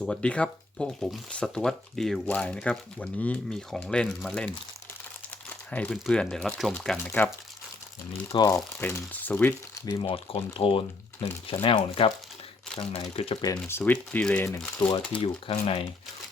สวัสดีครับ พวกผมสตวัต DIY นะครับ วันนี้มีของเล่นมาเล่น ให้เพื่อนๆได้รับชมกันนะครับ วันนี้ก็เป็นสวิตช์รีโมทคอนโทรล1 Channel นะครับ ข้างในก็จะเป็นสวิตช์ดีเลย์1ตัวที่อยู่ข้างใน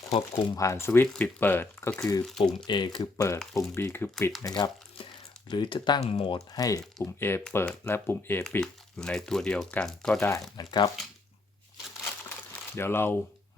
ควบคุมผ่านสวิตช์ปิดเปิด ก็คือปุ่ม A คือเปิด ปุ่ม B คือปิดนะครับ หรือจะตั้งโหมดให้ปุ่ม A เปิด และปุ่ม A ปิดอยู่ในตัวเดียวกันก็ได้นะครับ เดี๋ยวเรา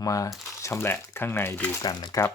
มาชำแหละข้างในดูกันนะครับ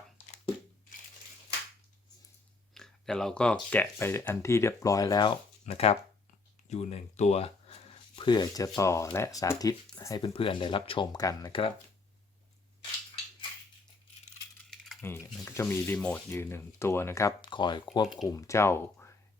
เดี๋ยวเราก็แกะไปอันที่เรียบร้อยแล้วนะครับ อยู่หนึ่งตัว เพื่อจะต่อและสาธิตให้เพื่อนๆได้รับชมกันนะครับนี่มันก็จะมีรีโมทอยู่หนึ่งตัวนะครับ คอยควบคุมเจ้า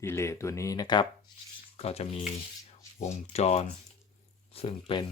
ดีเลย์ตัวนี้นะครับ ก็จะมีวงจร ซึ่งเป็น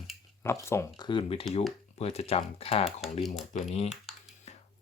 รับส่งคลื่นวิทยุ พื่อจะจำค่าของรีโมทตัวนี้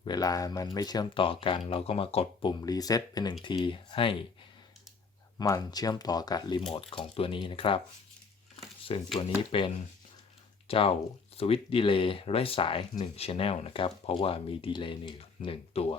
เวลามันไม่เชื่อมต่อกัน เราก็มากดปุ่มรีเซ็ตเป็นหนึ่งที ให้มันเชื่อมต่อกับรีโมทของตัวนี้นะครับ ซึ่งตัวนี้เป็นเจ้าสวิตช์ดีเลย์ไร้สาย1 Channel นะครับ เพราะว่ามีดีเลย์หนึ่งหนึ่งตัว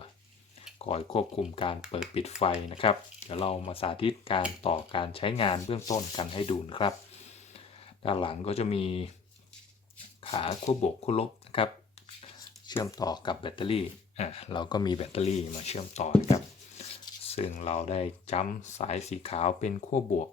คอยควบคุมการเปิดปิดไฟนะครับ เดี๋ยวเรามาสาธิตการต่อการใช้งานเบื้องต้นกันให้ดูนะครับ ด้านหลังก็จะมี ขาขั้วบวกขั้วลบนะครับ เชื่อมต่อกับแบตเตอรี่อะเราก็มีแบตเตอรี่มาเชื่อมต่อนะครับ ซึ่งเราได้จ้ำสายสีขาวเป็นขั้วบวก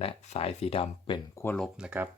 และสายสีดำเป็นขั้วลบนะครับ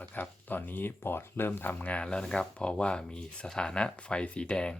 เอาละครับ ตอนนี้บอร์ดเริ่มทำงานแล้วนะครับ เพราะว่ามีสถานะไฟสีแดง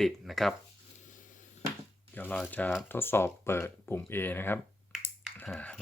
ติดนะครับ เดี๋ยวเราจะทดสอบเปิดปุ่ม A นะครับ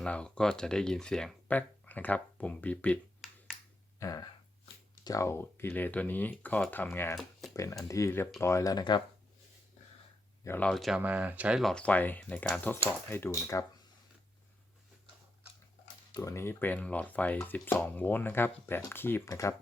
เราก็จะได้ยินเสียงแป๊กนะครับ ปุ่ม B ปิด เจ้าดีเลย์ตัวนี้ก็ทำงานเป็นอันที่เรียบร้อยแล้วนะครับ เดี๋ยวเราจะมาใช้หลอดไฟในการทดสอบให้ดูนะครับ ตัวนี้เป็นหลอดไฟ 12 โวลต์นะครับ แบบคีบนะครับ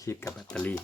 คีบกับแบตเตอรี่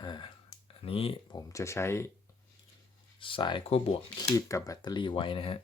อ่าอันนี้ผมจะใช้สายขั้วบวกคีบกับแบตเตอรี่ไว้นะฮะ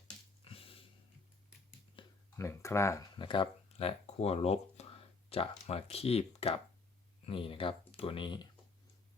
หนึ่งข้างนะครับ และขั้วลบจะมาคีบกับนี่นะครับ ตัวนี้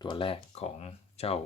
ตัวแรกของเจ้า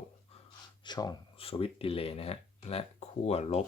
ช่องสวิตช์ดีเลย์นะฮะ และขั้วลบ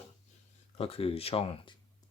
ก็คือช่อง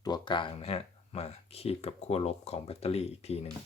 ตัวกลางนะฮะ มาคีบกับขั้วลบของแบตเตอรี่อีกทีหนึ่ง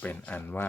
เป็นอันว่า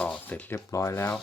ต่อเสร็จเรียบร้อยแล้ว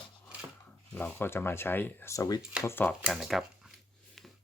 เราก็จะมาใช้สวิตช์ทดสอบกันนะครับ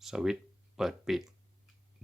สวิตช์เปิดปิด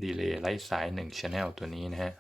ดีเลย์ไร้สาย1 Channel ตัวนี้นะฮะ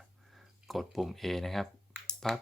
กดปุ่ม A นะครับปั๊บ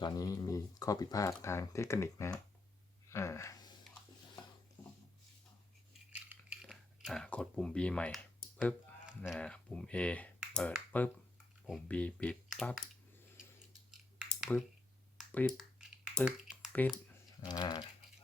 ตอนนี้มีข้อผิดพลาดทางเทคนิคนะอ่าอ่ากดปุ่ม B ใหม่ปึ๊บนะปุ่ม A เปิดปึ๊บปุ่ม B ปิดปั๊บปึ๊บปิดปึ๊บปิดอ่า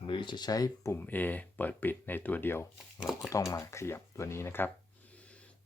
หรือจะใช้ปุ่ม A เปิดปิดในตัวเดียว เราก็ต้องมาขยับตัวนี้นะครับ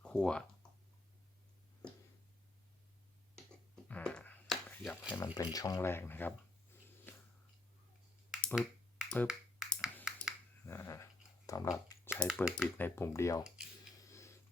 ขั้วอ่า ขยับให้มันเป็นช่องแรกนะครับปึ๊บปึ๊บอ่าสำหรับใช้เปิดปิดในปุ่มเดียว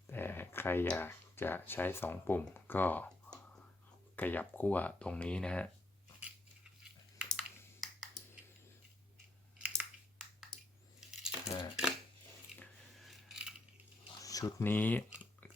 แต่ใครอยากจะใช้สองปุ่มก็ขยับขั้วตรงนี้นะฮะอ่าชุดนี้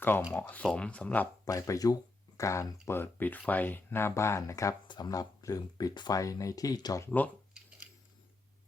ก็เหมาะสมสำหรับไปประยุกต์ การเปิดปิดไฟหน้าบ้านนะครับสำหรับลืมปิดไฟในที่จอดรถ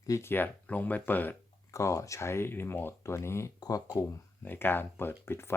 ที่เกียจลงไปเปิดก็ใช้รีโมทตัวนี้ควบคุมในการเปิดปิดไฟ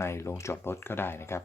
ในโรงจอดรถก็ได้นะครับ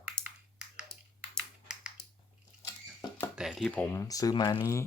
แต่ที่ผมซื้อมานี้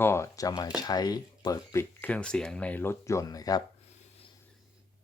ก็จะมาใช้เปิดปิดเครื่องเสียงในรถยนต์นะครับ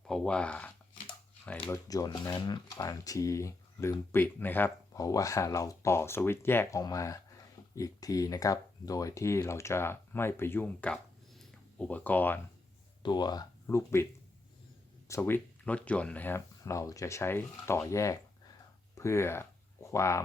เพราะว่าในรถยนต์นั้นบางที ลืมปิดนะครับ เพราะว่าเราต่อสวิตช์แยกออกมาอีกทีนะครับ โดยที่เราจะไม่ไปยุ่งกับอุปกรณ์ ตัวลูกบิด สวิตช์รถยนต์นะครับ เราจะใช้ต่อแยก เพื่อความ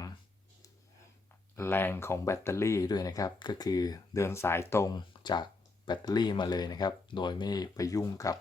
แรงของแบตเตอรี่ด้วยนะครับ ก็คือเดินสายตรงจากแบตเตอรี่มาเลยนะครับ โดยไม่ไปยุ่งกับ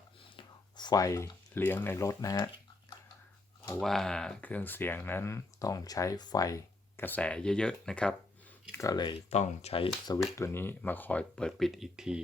ไฟเลี้ยงในรถนะฮะ เพราะว่าเครื่องเสียงนั้นต้องใช้ไฟกระแสเยอะๆนะครับ ก็เลยต้องใช้สวิตช์ตัวนี้มาคอยเปิดปิดอีกที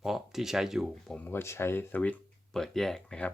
เพราะที่ใช้อยู่ผมก็ใช้สวิตช์เปิดแยกนะครับ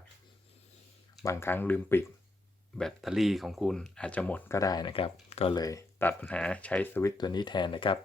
บางครั้งลืมปิดแบตเตอรี่ของคุณอาจจะหมดก็ได้นะครับ ก็เลยตัดปัญหาใช้สวิตช์ตัวนี้แทนนะครับ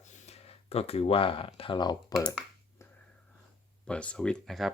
ก็คือว่าถ้าเราเปิด เปิดสวิตช์นะครับ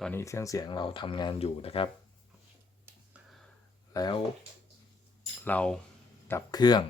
ตอนนี้เครื่องเสียงเราทำงานอยู่นะครับ แล้วเราดับเครื่อง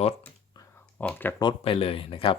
รถออกจากรถไปเลยนะครับ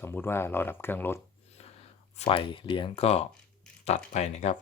สมมุติว่าเราดับเครื่องรถไฟเลี้ยงก็ตัดไปนะครับ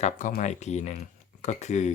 กลับเข้ามาอีกทีหนึ่งก็คือ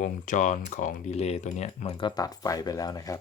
วงจรของดีเลย์ตัวนี้มันก็ตัดไฟไปแล้วนะครับ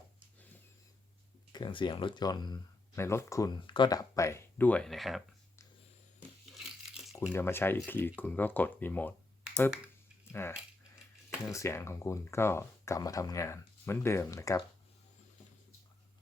เครื่องเสียงรถยนต์ในรถคุณก็ดับไปด้วยนะครับ คุณจะมาใช้อีกที คุณก็กดรีโมทปุ๊บอ่าเครื่องเสียงของคุณก็กลับมาทำงานเหมือนเดิมนะครับ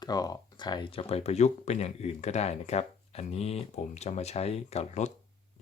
ก็ใครจะไปประยุกต์เป็นอย่างอื่นก็ได้นะครับ อันนี้ผมจะมาใช้กับรถ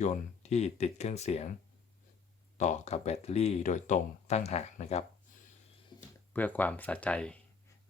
ยนต์ที่ติดเครื่องเสียง ต่อกับแบตเตอรี่โดยตรงตั้งหากนะครับ เพื่อความสะใจ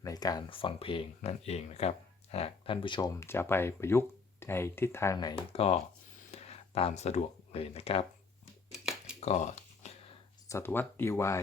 ในการฟังเพลงนั่นเองนะครับ หากท่านผู้ชมจะไปประยุกต์ในทิศทางไหนก็ ตามสะดวกเลยนะครับ ก็ศตวรรษ DY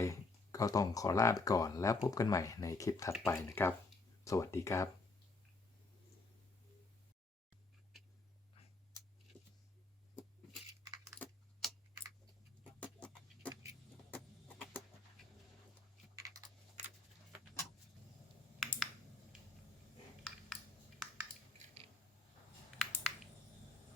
ก็ต้องขอลาไปก่อนแล้วพบกันใหม่ในคลิปถัดไปนะครับ สวัสดีครับ